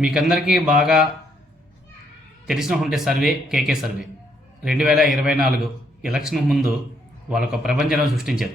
మీకందరికీ బాగా తెలిసిన ఉంటే సర్వే కేకే సర్వే. రెండు వేల ఇరవై నాలుగు ఎలక్షన్ ముందు వాళ్ళ ఒక ప్రపంచం సృష్టించారు.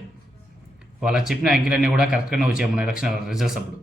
వాళ్ళ చెప్పిన అంకెలన్నీ కూడా కరెక్ట్గానే వచ్చాయి మన ఎలక్షన్ రిజల్ట్స్ అప్పుడు.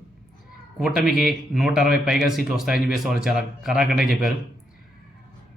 కూటమికి నూట అరవై పైగా సీట్లు వస్తాయని చెప్పేసి వాళ్ళు చాలా కరాఖండే చెప్పారు.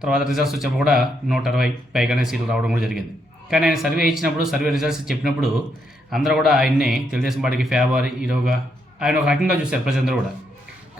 తర్వాత రిజల్ట్స్ వచ్చినప్పుడు కూడా నూట అరవై పైగానే సీట్లు రావడం కూడా జరిగింది. కానీ ఆయన సర్వే ఇచ్చినప్పుడు సర్వే రిజల్ట్స్ చెప్పినప్పుడు అందరూ కూడా ఆయన్ని తెలుగుదేశం పార్టీకి ఫేవర్ హీరోగా ఆయన ఒక రకంగా చూశారు ప్రజలందరూ కూడా.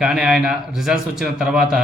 కానీ ఆయన రిజల్ట్స్ వచ్చిన తర్వాత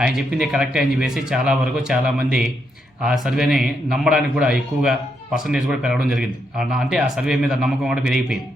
ఆయన చెప్పింది కరెక్టే అని చెప్పేసి చాలా వరకు చాలామంది ఆ సర్వేని నమ్మడానికి కూడా ఎక్కువగా పర్సంటేజ్ కూడా పెరగడం జరిగింది. ఆ- అంటే ఆ సర్వే మీద నమ్మకం కూడా పెరిగిపోయింది.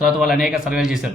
తర్వాత వాళ్ళు అనేక సర్వేలు చేశారు.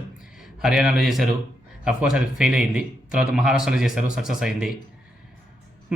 హర్యానాలో చేశారు. కోర్స్ అది ఫెయిల్ అయింది. తర్వాత మహారాష్ట్రలో చేశారు. సక్సెస్ అయింది.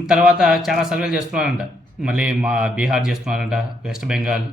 తర్వాత చాలా సర్వేలు చేస్తున్నారంట. మళ్ళీ మా బీహార్ చేస్తున్నారంట. వెస్ట్ బెంగాల్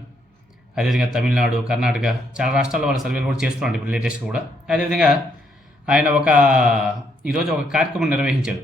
అదేవిధంగా తమిళనాడు కర్ణాటక చాలా రాష్ట్రాల్లో వాళ్ళ సర్వేలు కూడా చేస్తున్నారంట. ఇప్పుడు లేటెస్ట్ కూడా. అదేవిధంగా ఆయన ఒక ఈరోజు ఒక కార్యక్రమం నిర్వహించారు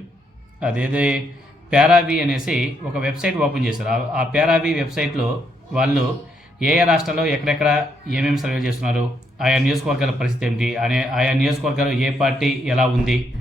అదేదే పేరాబీ అనేసి ఒక వెబ్సైట్ ఓపెన్ చేశారు. ఆ- పేరావి పేరాబీ వెబ్సైట్లో వాళ్ళు ఏ ఏ రాష్ట్రాల్లో ఎక్కడెక్కడ ఏమేమి సర్వే చేస్తున్నారు ఆయా నియోజకవర్గాల పరిస్థితి ఏమిటి అనే ఆయా నియోజకవర్గాలు ఏ పార్టీ ఎలా ఉంది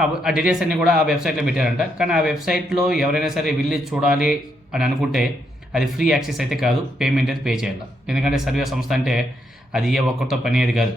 ఆ- డీటెయిల్స్ అన్నీ కూడా ఆ వెబ్సైట్లో పెట్టారంట. కానీ ఆ వెబ్సైట్లో ఎవరైనా సరే వెళ్ళి చూడాలి అని అనుకుంటే అది ఫ్రీ యాక్సెస్ అయితే కాదు పేమెంట్ అయితే పే చేయాలి. ఎందుకంటే సర్వే సంస్థ అంటే అది ఏ ఒక్కరితో పని అది కాదు.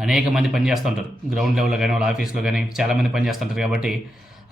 అనేక మంది పనిచేస్తుంటారు. గ్రౌండ్ లెవెల్లో కానీ వాళ్ళ ఆఫీస్లో కానీ చాలామంది పనిచేస్తుంటారు కాబట్టి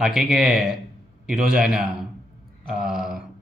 ఆ కేకే ఈరోజు ఆయన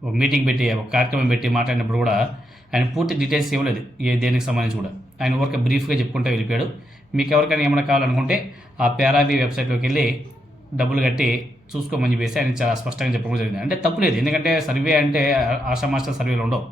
ఒక మీటింగ్ పెట్టి ఒక కార్యక్రమం పెట్టి మాట్లాడినప్పుడు కూడా ఆయన పూర్తి డీటెయిల్స్ ఇవ్వలేదు. ఏ దేనికి సంబంధించి కూడా. ఆయన ఊరికే బ్రీఫ్గా చెప్పుకుంటూ వెళ్ళిపోయాడు. మీకు ఎవరికైనా ఏమైనా కావాలనుకుంటే ఆ పేరాబీ వెబ్సైట్లోకి వెళ్ళి డబ్బులు కట్టి చూసుకోమని చెప్పేసి ఆయన చాలా స్పష్టంగా చెప్పడం జరిగింది. అంటే తప్పులేదు ఎందుకంటే సర్వే అంటే ఆషామాస్టర్ సర్వేలు ఉండవు.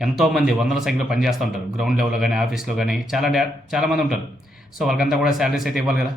ఎంతోమంది వందల సంఖ్యలో పనిచేస్తూ ఉంటారు గ్రౌండ్ లెవెల్లో కానీ ఆఫీస్లో కానీ చాలా డా- చాలామంది ఉంటారు. సో వాళ్ళకంతా కూడా శాలరీస్ అయితే ఇవ్వాలి కదా.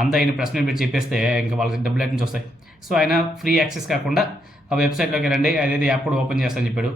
అంతా ఆయన ప్రశ్నలు పెట్టి చెప్పేస్తే ఇంకా వాళ్ళకి డబ్బులు ఎక్కడి నుంచి వస్తాయి. సో ఆయన ఫ్రీ యాక్సెస్ కాకుండా ఆ వెబ్సైట్లోకి వెళ్ళండి అదేది యాప్ కూడా ఓపెన్ చేస్తానని చెప్పాడు.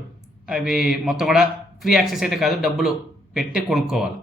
అవి మొత్తం కూడా ఫ్రీ యాక్సెస్ అయితే కాదు డబ్బులు పెట్టి కొనుక్కోవాలి.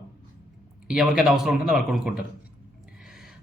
ఎవరికైతే అవసరం ఉంటుందో వాళ్ళు కొనుక్కుంటారు.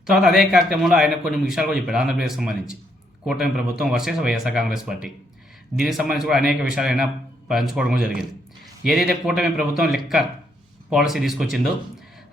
తర్వాత అదే కార్యక్రమంలో ఆయన కొన్ని విషయాలు కూడా చెప్పాడు ఆంధ్రప్రదేశ్ సంబంధించి. కూటమి ప్రభుత్వం వర్సెస్ వైఎస్ఆర్ కాంగ్రెస్ పార్టీ. దీనికి సంబంధించి కూడా అనేక విషయాలు పంచుకోవడం కూడా జరిగింది. ఏదైతే కూటమి ప్రభుత్వం లిక్కర్ పాలసీ తీసుకొచ్చిందో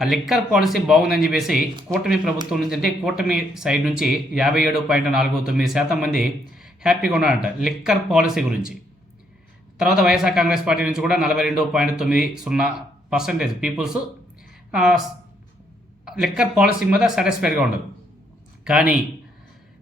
లిక్కర్ పాలసీ బాగుందని చెప్పేసి కూటమి ప్రభుత్వం నుంచి అంటే కూటమి సైడ్ నుంచి యాభై ఏడు పాయింట్ నాలుగు తొమ్మిది శాతం మంది హ్యాపీగా ఉన్నారంట లిక్కర్ పాలసీ గురించి. తర్వాత వైఎస్ఆర్ కాంగ్రెస్ పార్టీ నుంచి కూడా నలభై రెండు పాయింట్ తొమ్మిది సున్నా పర్సెంటేజ్ పీపుల్స్ లిక్కర్ పాలసీ మీద సాటిస్ఫైడ్గా ఉండదు కానీ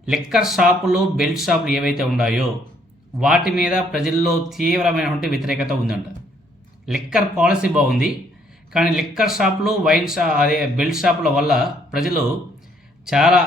లిక్కర్ షాపులు బెల్ట్ షాపులు ఏవైతే ఉన్నాయో వాటి మీద ప్రజల్లో తీవ్రమైనటువంటి వ్యతిరేకత ఉందంట. లిక్కర్ పాలసీ బాగుంది కానీ లిక్కర్ షాపులు వైన్ షా అదే బెల్ట్ షాపుల వల్ల ప్రజలు చాలా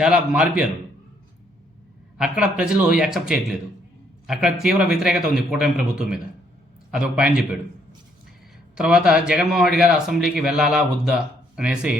చాలా మారిపోయారు. అక్కడ ప్రజలు యాక్సెప్ట్ చేయట్లేదు. అక్కడ తీవ్ర వ్యతిరేకత ఉంది కూటమి ప్రభుత్వం మీద. అదొక పాయింట్ చెప్పాడు. తర్వాత జగన్మోహన్ రెడ్డి గారు అసెంబ్లీకి వెళ్ళాలా వద్దా అనేసి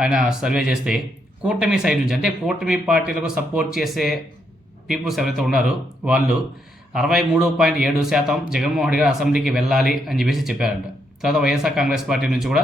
ఆయన సర్వే చేస్తే కూటమి సైడ్ నుంచి అంటే కూటమి పార్టీలకు సపోర్ట్ చేసే పీపుల్స్ ఎవరైతే ఉన్నారో వాళ్ళు అరవై మూడు పాయింట్ ఏడు శాతం జగన్మోహన్ రెడ్డి గారు అసెంబ్లీకి వెళ్ళాలి అని చెప్పేసి చెప్పారంట. తర్వాత వైఎస్ఆర్ కాంగ్రెస్ పార్టీ నుంచి కూడా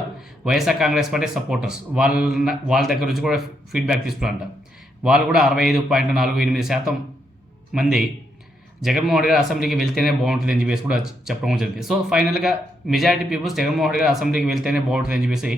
వైఎస్ఆర్ కాంగ్రెస్ పార్టీ సపోర్టర్స్ వాళ్ళ వాళ్ళ దగ్గర నుంచి కూడా ఫీడ్బ్యాక్ తీసుకున్నారంట వాళ్ళు కూడా అరవై ఐదు పాయింట్ నాలుగు ఎనిమిది శాతం మంది జగన్మోహన్ రెడ్డి గారు అసెంబ్లీకి వెళ్తేనే బాగుంటుంది అని చెప్పేసి కూడా చెప్పడం జరిగింది. సో ఫైనల్గా మెజారిటీ పీపుల్స్ జగన్మోహన్ రెడ్డి గారు అసెంబ్లీకి వెళ్తేనే బాగుంటుంది అని చెప్పేసి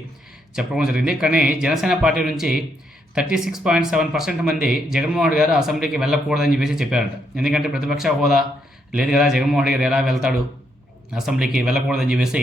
చెప్పడం జరిగింది. కానీ జనసేన పార్టీ నుంచి thirty six point seven percent మంది జగన్మోహన్ గారు అసెంబ్లీకి వెళ్ళకూడదని చెప్పేసి చెప్పారంట. ఎందుకంటే ప్రతిపక్ష హోదా లేదు కదా జగన్మోహన్ గారు ఎలా వెళ్తాడు అసెంబ్లీకి వెళ్ళకూడదని చెప్పేసి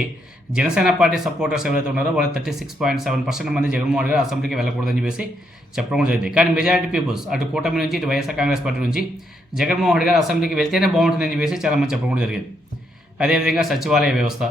జనసేన పార్టీ సపోర్టర్స్ ఎవరైతే ఉన్నారో వాళ్ళు thirty six point seven percent మంది జగన్మోహన్ గారు అసెంబ్లీకి వెళ్ళకూడదని చెప్పేసి చెప్పడం జరిగింది. కానీ మెజారిటీ పీపుల్స్ అటు కూటమి నుంచి ఇటు వైఎస్ఆర్ కాంగ్రెస్ పార్టీ నుంచి జగన్మోహన్ గారు అసెంబ్లీకి వెళ్తేనే బాగుంటుందని చెప్పేసి చాలా మంది చెప్పడం జరిగింది. అదేవిధంగా సచివాలయ వ్యవస్థ.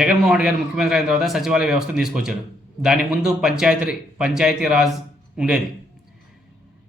జగన్మోహన్ గారు ముఖ్యమంత్రి అయిన తర్వాత సచివాలయ వ్యవస్థను తీసుకొచ్చాడు దాని ముందు పంచాయతీ పంచాయతీ రాజ్ ఉండేది.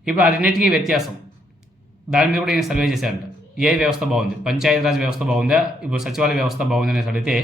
ఇప్పుడు ఆ రెండింటికి వ్యత్యాసం. దాని మీద కూడా నేను సర్వే చేశాను ఏ వ్యవస్థ బాగుంది? పంచాయతీరాజ్ వ్యవస్థ బాగుందా? ఇప్పుడు సచివాలయ వ్యవస్థ బాగుంది అనేసి అడిగితే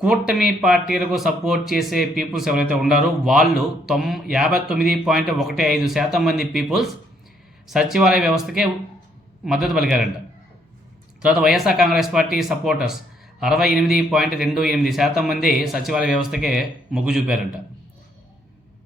కూటమి పార్టీలకు సపోర్ట్ చేసే పీపుల్స్ ఎవరైతే ఉన్నారో వాళ్ళు తొమ్ యాభై తొమ్మిది పాయింట్ ఒకటి ఐదు శాతం మంది పీపుల్స్ సచివాలయ వ్యవస్థకే మద్దతు పలికారంట. తర్వాత వైఎస్ఆర్ కాంగ్రెస్ పార్టీ సపోర్టర్స్ అరవై ఎనిమిది పాయింట్ రెండు ఎనిమిది శాతం మంది సచివాలయ వ్యవస్థకే మొగ్గు చూపారంట.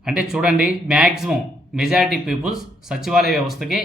అంటే చూడండి మ్యాక్సిమం మెజారిటీ పీపుల్స్ సచివాలయ వ్యవస్థకే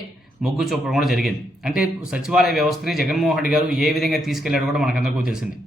మొగ్గు చూపడం కూడా జరిగింది. అంటే సచివాలయ వ్యవస్థని జగన్మోహన్ రెడ్డి గారు ఏ విధంగా తీసుకెళ్ళాడో కూడా మనకందరికీ తెలిసింది.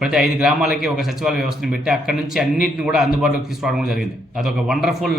ప్రతి ఐదు గ్రామాలకి ఒక సచివాలయ వ్యవస్థను పెట్టి అక్కడి నుంచి అన్నింటిని కూడా అందుబాటులోకి తీసుకురావడం కూడా జరిగింది. అదొక వండర్ఫుల్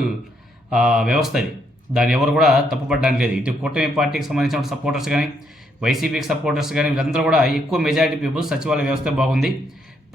వ్యవస్థ ఇది. దాన్ని ఎవరు కూడా తప్పుపడడానికి లేదు. ఇటు కూటమి పార్టీకి సంబంధించిన సపోర్టర్స్ కానీ వైసీపీకి సపోర్టర్స్ కానీ వీళ్ళందరూ కూడా ఎక్కువ మెజారిటీ పీపుల్స్ సచివాలయ వ్యవస్థ బాగుంది.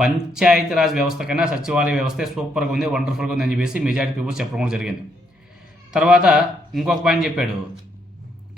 పంచాయతీరాజ్ వ్యవస్థ కన్నా సచివాలయ వ్యవస్థే సూపర్గా ఉంది వండర్ఫుల్గా ఉంది అని చెప్పేసి మెజారిటీ పీపుల్స్ చెప్పడం కూడా జరిగింది. తర్వాత ఇంకొక పాయింట్ చెప్పాడు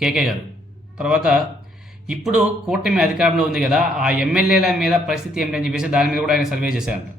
కేకే గారు. తర్వాత ఇప్పుడు కూటమి అధికారంలో ఉంది కదా ఆ ఎమ్మెల్యేల మీద పరిస్థితి ఏమిటని చెప్పేసి దాని మీద కూడా ఆయన సర్వే చేశారంట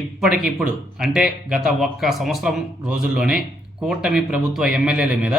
ఇప్పటికిప్పుడు అంటే గత ఒక్క సంవత్సరం రోజుల్లోనే కూటమి ప్రభుత్వ ఎమ్మెల్యేల మీద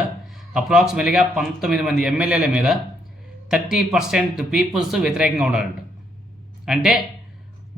అప్రాక్సిమేట్లీగా పంతొమ్మిది మంది ఎమ్మెల్యేల మీద థర్టీ పర్సెంట్ పీపుల్స్ వ్యతిరేకంగా ఉన్నారంట అంటే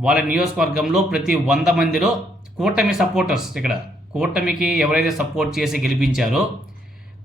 వాళ్ళ నియోజకవర్గంలో ప్రతి వంద మందిలో కూటమి సపోర్టర్స్ ఇక్కడ. కూటమికి ఎవరైతే సపోర్ట్ చేసి గెలిపించారో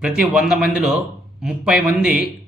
ప్రతి వంద మందిలో ముప్పై మంది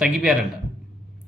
తగ్గిపోయారంట.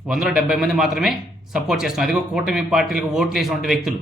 వందలో డెబ్బై మంది మాత్రమే సపోర్ట్ చేస్తున్నారు. అదిగో కూటమి పార్టీలకు ఓట్లు వేసినటువంటి వ్యక్తులు.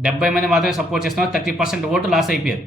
డెబ్బై మంది మాత్రమే సపోర్ట్ చేస్తున్నారు. థర్టీ పర్సెంట్ ఓటు లాస్ అయిపోయారు.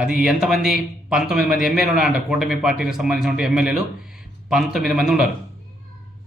అది ఎంతమంది? పంతొమ్మిది మంది ఎమ్మెల్యేలు ఉన్నారంట. కూటమి పార్టీకి సంబంధించిన ఎమ్మెల్యేలు పంతొమ్మిది మంది ఉన్నారు.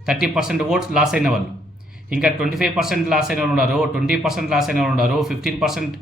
థర్టీ పర్సెంట్ ఓట్స్ లాస్ అయిన వాళ్ళు. ఇంకా ట్వంటీ ఫైవ్ పర్సెంట్ లాస్ అయిన ఉన్నారు ట్వంటీ పర్సెంట్ లాస్ అయిన ఉన్నారు fifteen percent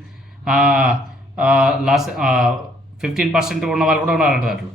loss fifteen percent ఉన్న వాళ్ళు కూడా ఉన్నారంట దాంట్లో.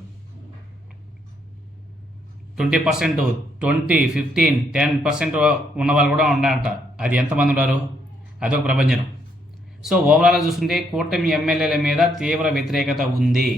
Twenty percent twenty fifteen ten percent ఉన్న వాళ్ళు కూడా ఉన్నారంట అది ఎంతమంది ఉన్నారు? అదొక ప్రపంచం సో ఓవరాల్గా చూస్తుంటే కూటమి ఎమ్మెల్యేల మీద తీవ్ర వ్యతిరేకత ఉంది.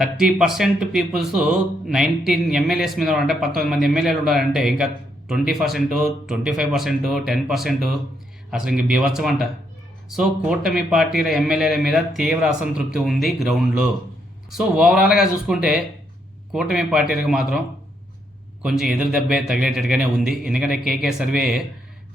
Thirty percent peoples nineteen MLAs మీద అంటే పంతొమ్మిది మంది ఎమ్మెల్యేలు ఉన్నారంటే ఇంకా twenty percent twenty five percent ten percent అసలు ఇంక బీవత్సం అంట సో కూటమి పార్టీల ఎమ్మెల్యేల మీద తీవ్ర అసంతృప్తి ఉంది గ్రౌండ్లో. సో ఓవరాల్గా చూసుకుంటే కూటమి పార్టీలకు మాత్రం కొంచెం ఎదురు దెబ్బే తగిలేటట్టుగానే ఉంది. ఎందుకంటే కేకే సర్వే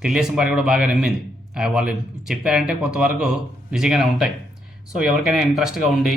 తెలుగుదేశం పార్టీ కూడా బాగా నమ్మింది. ఆ వాళ్ళు చెప్పారంటే కొంతవరకు నిజంగానే ఉంటాయి. సో ఎవరికైనా ఇంట్రెస్ట్గా ఉండి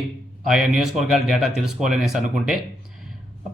ఆయా నియోజకవర్గాల డేటా తెలుసుకోవాలనేసి అనుకుంటే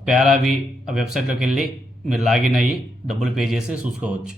పేరావి ఆ వెబ్సైట్లోకి వెళ్ళి మీరు లాగిన్ అయ్యి డబ్బులు పే చేసి చూసుకోవచ్చు.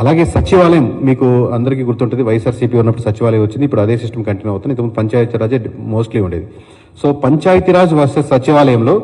అలాగే సచివాలయం మీకు అందరికీ గుర్తుంటుంది. వైఎస్ఆర్సీపీ ఉన్నప్పుడు సచివాలయం వచ్చింది. ఇప్పుడు అదే సిస్టమ్ కంటిన్యూ అవుతుంది. ఇంతకుముందు పంచాయతీరాజే మోస్ట్లీ ఉండేది. సో పంచాయతీరాజ్ వర్సెస్ సచివాలయంలో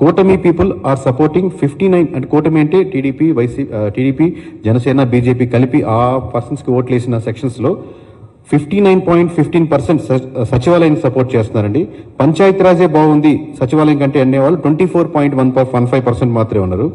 కూటమి people are supporting fifty nine అంటే కూటమి అంటే TDP YC TDP Janasena BJP కలిపి ఆ పర్సన్స్కి ఓట్లు వేసిన సెక్షన్స్లో fifty nine point fifteen percent సచివాలయాన్ని సపోర్ట్ చేస్తున్నారండి. పంచాయతీరాజే బాగుంది సచివాలయం కంటే అనేవాళ్ళు twenty four point one one five percent మాత్రమే ఉన్నారు.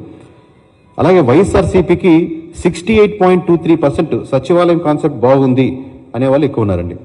అలాగే వైఎస్ఆర్సీపీకి sixty eight point two three percent సచివాలయం కాన్సెప్ట్ బాగుంది అనే వాళ్ళు ఎక్కువ ఉన్నారండి.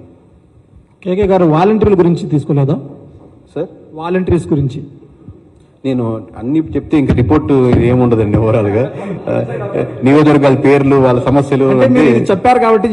కేకే గారు వాలంటీర్ల గురించి తీసుకోలేదా? సార్? వాలంటీర్స్ గురించి. నేను అన్ని చెప్తే ఇంకా రిపోర్ట్ ఏముండదండి ఓవరాల్గా. ఆ, నియోజకవర్గాల పేర్లు వాళ్ళ సమస్యలు చెప్పారు కాబట్టి